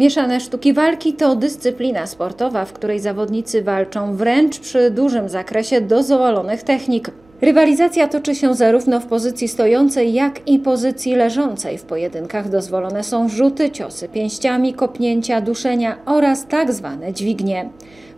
Mieszane sztuki walki to dyscyplina sportowa, w której zawodnicy walczą wręcz przy dużym zakresie dozwolonych technik. Rywalizacja toczy się zarówno w pozycji stojącej, jak i pozycji leżącej. W pojedynkach dozwolone są rzuty, ciosy pięściami, kopnięcia, duszenia oraz tak zwane dźwignie.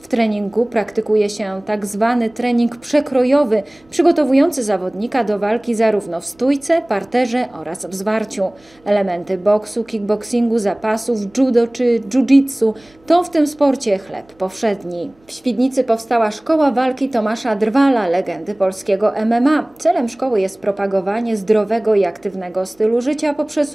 W treningu praktykuje się tak zwany trening przekrojowy, przygotowujący zawodnika do walki zarówno w stójce, parterze oraz w zwarciu. Elementy boksu, kickboxingu, zapasów, judo czy jiu-jitsu to w tym sporcie chleb powszedni. W Świdnicy powstała Szkoła Walki Tomasza Drwala, legendy polskiego MMA. Celem szkoły jest propagowanie zdrowego i aktywnego stylu życia poprzez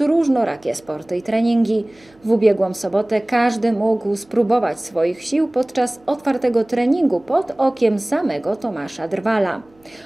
różnorakie sporty i treningi. W ubiegłą sobotę każdy mógł spróbować swoich sił podczas otwartego treningu pod okiem samego Tomasza Drwala.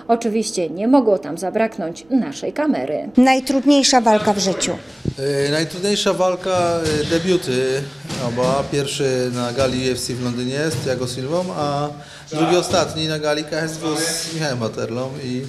Oczywiście nie mogło tam zabraknąć naszej kamery. Najtrudniejsza walka w życiu. E, Najtrudniejsza walka, e, debiuty oba. Pierwszy na gali UFC w Londynie z Thiago Silvą, a drugi ostatni na gali KSW z Michałem Materlą. I,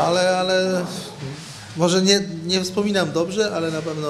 ale, ale może nie, nie wspominam dobrze, ale na pewno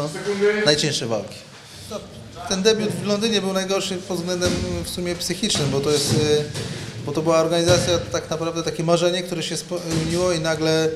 najcięższe walki. Ten debiut w Londynie był najgorszy pod względem w sumie psychicznym, bo to jest, e, bo to była organizacja tak naprawdę takie marzenie, które się spełniło i nagle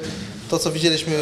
to, co widzieliśmy,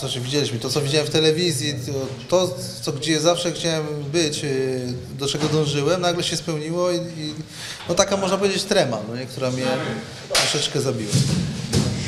to, co widzieliśmy, to, co widziałem w telewizji, to, to co, gdzie zawsze chciałem być, y, do czego dążyłem, nagle się spełniło i, i no taka można powiedzieć trema, no nie, która mnie troszeczkę zabiła.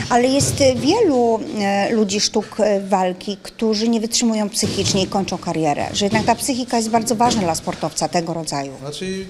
Ale jest wielu e, ludzi sztuk e, walki, którzy nie wytrzymują psychicznie i kończą karierę. Że jednak ta psychika jest bardzo ważna dla sportowca tego rodzaju. Znaczy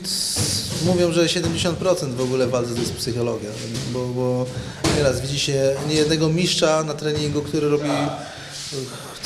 mówią, że 70% w ogóle walce to jest psychologia, bo, bo nieraz widzi się niejednego mistrza na treningu, który robi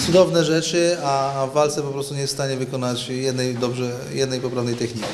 cudowne rzeczy, a a w walce po prostu nie jest w stanie wykonać jednej dobrze, jednej poprawnej techniki.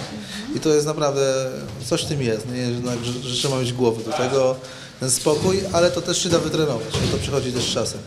I to jest naprawdę, coś w tym jest, nie? Że, jednak, że, trzeba mieć głowy do tego, ten spokój, ale to też się da wytrenować, i to przychodzi też z czasem.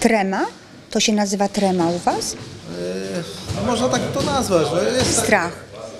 Trema? To się nazywa trema u Was? Yy, można tak to nazwać. No jest tak- Strach.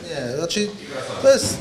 Nie, znaczy to jest,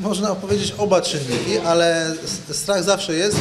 można powiedzieć, oba czynniki, ale strach zawsze jest,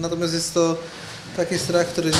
natomiast jest to taki strach, który, e,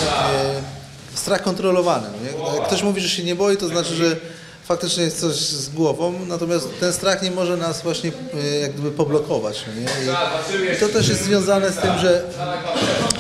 strach kontrolowany. No nie? Jak ktoś mówi, że się nie boi, to znaczy, że faktycznie jest coś z głową, natomiast ten strach nie może nas właśnie e, jak gdyby poblokować. No nie? I, I to też jest związane z tym, że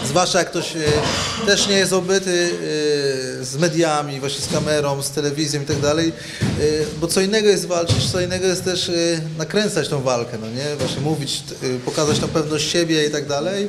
zwłaszcza jak ktoś e, też nie jest obyty e, z mediami, właśnie z kamerą, z telewizją i tak dalej, e, bo co innego jest walczyć, co innego jest też nakręcać tą walkę, no nie? Właśnie mówić, pokazać tą pewność siebie i tak dalej.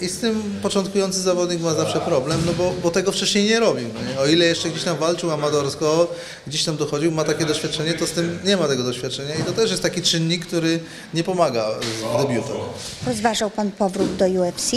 I z tym początkujący zawodnik ma zawsze problem, no bo, bo tego wcześniej nie robił. No nie? O ile jeszcze gdzieś tam walczył amatorsko, gdzieś tam dochodził, ma takie doświadczenie, to z tym nie ma tego doświadczenia i to też jest taki czynnik, który nie pomaga w debiutom. Rozważał Pan powrót do UFC?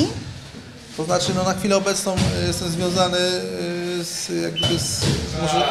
To znaczy, no na chwilę obecną y, jestem związany y, z, jakby z może,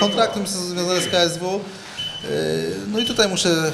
kontraktem jestem związany z KSW. y, No i tutaj muszę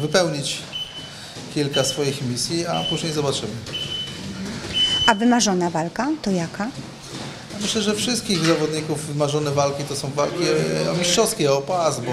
wypełnić kilka swoich misji, a później zobaczymy. A wymarzona walka to jaka? Myślę, że wszystkich zawodników wymarzone walki to są walki e, o mistrzowskie, o pas, bo,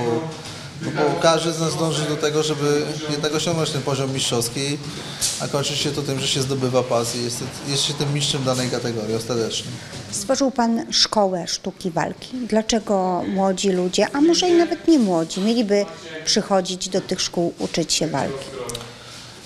no bo każdy z nas dąży do tego, żeby jednak osiągnąć ten poziom mistrzowski, a kończy się to tym, że się zdobywa pas i jest, jest się tym mistrzem danej kategorii ostatecznie. Stworzył Pan szkołę sztuki walki. Dlaczego młodzi ludzie, a może i nawet nie młodzi, mieliby przychodzić do tych szkół uczyć się walki?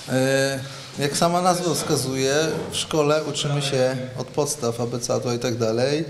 E, Jak sama nazwa wskazuje, w szkole uczymy się od podstaw, abecadu i tak dalej.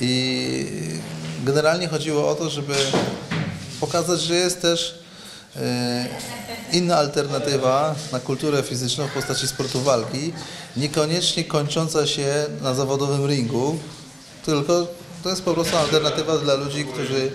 I generalnie chodziło o to, żeby pokazać, że jest też e, inna alternatywa na kulturę fizyczną w postaci sportu walki, niekoniecznie kończąca się na zawodowym ringu, tylko to jest po prostu alternatywa dla ludzi, którzy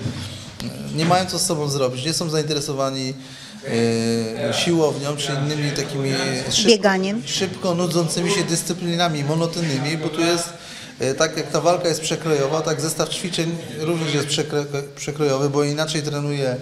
nie mają co z sobą zrobić, nie są zainteresowani e, siłownią czy innymi takimi szyb, Bieganiem. szybko nudzącymi się dyscyplinami monotonnymi, bo tu jest e, tak jak ta walka jest przekrojowa, tak zestaw ćwiczeń również jest przekro, przekrojowy, bo inaczej trenuje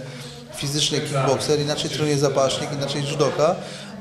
fizycznie kickboxer, inaczej trenuje zapaśnik, inaczej judoka,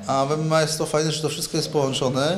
a w MMA jest to fajne, że to wszystko jest połączone,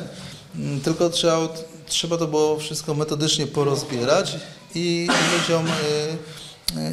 Mm, tylko trzeba, trzeba to było wszystko metodycznie porozbierać i ludziom e, e,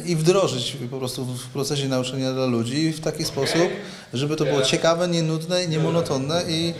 i wdrożyć po prostu w procesie nauczania dla ludzi w taki sposób, żeby to było ciekawe, nienudne i niemonotonne i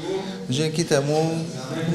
dzięki temu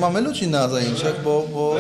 mamy ludzi na zajęciach, bo, bo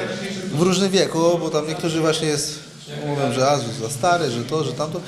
w różnym wieku, bo tam niektórzy właśnie jest mówią, że, a, za stary, że to, że tamto,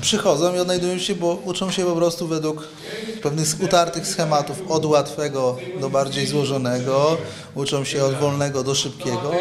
przychodzą i odnajdują się, bo uczą się po prostu według pewnych utartych schematów, od łatwego do bardziej złożonego, uczą się od wolnego do szybkiego.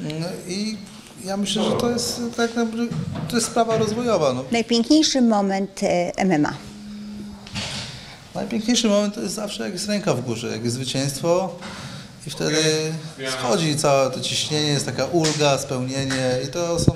Mm, i ja myślę, że to jest tak naprawdę, to jest sprawa rozwojowa. No. Najpiękniejszy moment e, MMA. Najpiękniejszy moment to jest zawsze jak jest ręka w górze, jak jest zwycięstwo i wtedy schodzi całe to ciśnienie, jest taka ulga, spełnienie i to są,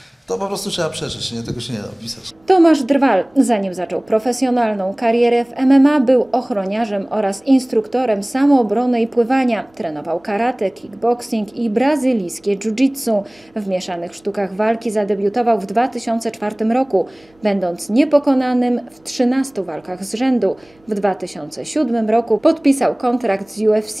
to po prostu trzeba przeżyć, nie? tego się nie da opisać. Tomasz Drwal, zanim zaczął profesjonalną karierę w MMA, był ochroniarzem oraz instruktorem samoobrony i pływania. Trenował karate, kickboxing i brazylijskie jiu-jitsu. W mieszanych sztukach walki zadebiutował w 2004 roku, będąc niepokonanym w 13 walkach z rzędu. W 2007 roku podpisał kontrakt z UFC,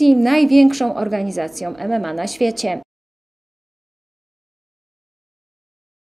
największą organizacją MMA na świecie.